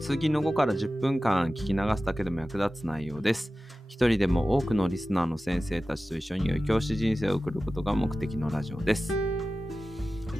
通勤の後から10分間聞き流すだけでも役立つ内容です。一人でも多くのリスナーの先生たちと一緒に良い教師人生を送ることが目的のラジオです。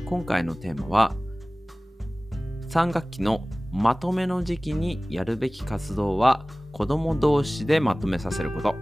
今回のテーマは3学期のまとめの時期にやるべき活動は子供同士でまとめさせること。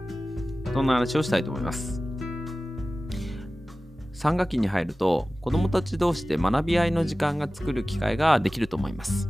そんな話をしたいと思います？3学期に入ると子供たち同士で学び合いの時間が作る機会ができると思います。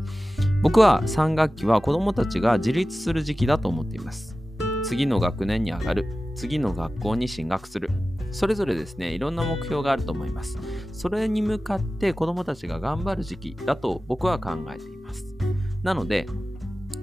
僕は3学期は子供たちが自立する時期だと思っています。次の学年に上がる、次の学校に進学する。それぞれですね、いろんな目標があると思います。それに向かって子供たちが頑張る時期だと僕は考えています。なので、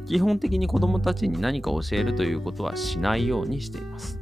基本的に子供たちに何か教えるということはしないようにしています。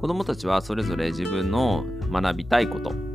子供たちはそれぞれ自分の学びたいこと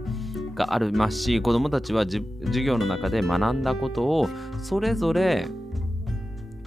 がありますし、子供たちは授業の中で学んだことをそれぞれ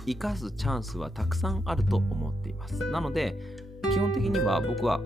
生かすチャンスはたくさんあると思っています。なので、基本的には僕は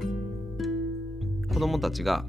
子どもたちが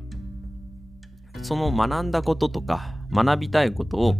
その学んだこととか学びたいことを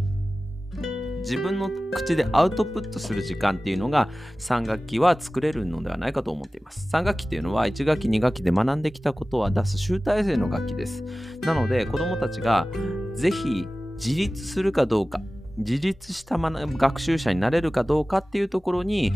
自分の口でアウトプットする時間っていうのが3学期は作れるのではないかと思っています。3学期っていうのは1学期2学期で学んできたことは出す集大成の学期です。なので子供たちがぜひ自立するかどうか自立した学習者になれるかどうかっていうところに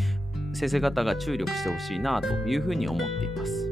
先生方が注力してほしいなというふうに思っています。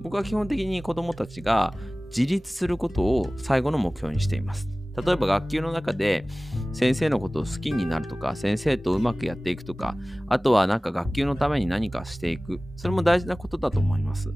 僕は基本的に子供たちが自立することを最後の目標にしています。例えば学級の中で先生のことを好きになるとか先生とうまくやっていくとかあとはなんか学級のために何かしていく。それも大事なことだと思います。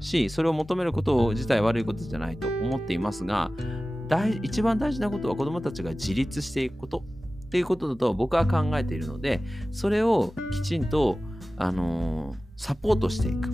しそれを求めること自体悪いことじゃないと思っていますが大一番大事なことは子どもたちが自立していくことっていうことだと僕は考えているのでそれをきちんと、あのー、サポートしていく。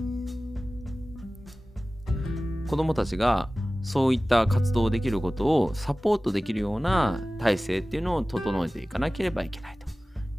子どもたちがそういった活動できることをサポートできるような体制っていうのを整えていかなければいけないと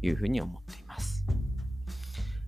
いうふうに思っています。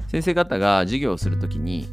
先生方が授業をするときに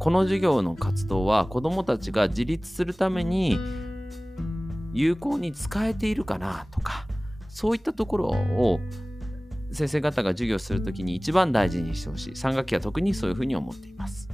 この授業の活動は子どもたちが自立するために有効に使えているかなとかそういったところを先生方が授業するときに一番大事にしてほしい。3学期は特にそういうふうに思っています。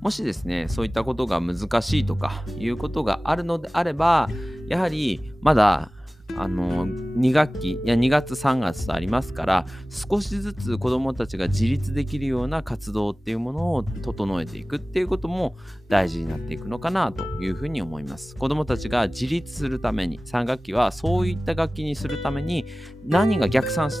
もしですねそういったことが難しいとかいうことがあるのであればやはりまだあの2学期いや2月3月とありますから少しずつ子どもたちが自立できるような活動っていうものを整えていくっていうことも大事になっていくのかなというふうに思います。子どもたちが自立するために3学期はそういった学期にするために何が逆算し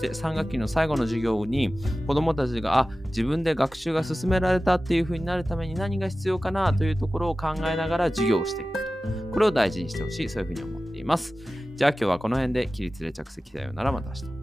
て3学期の最後の授業に子どもたちがあ自分で学習が進められたっていうふうになるために何が必要かなというところを考えながら授業をしていくこと。これを大事にしてほしい。そういうふうに思っています。じゃあ今日はこの辺で起立で着席さようならまた明日。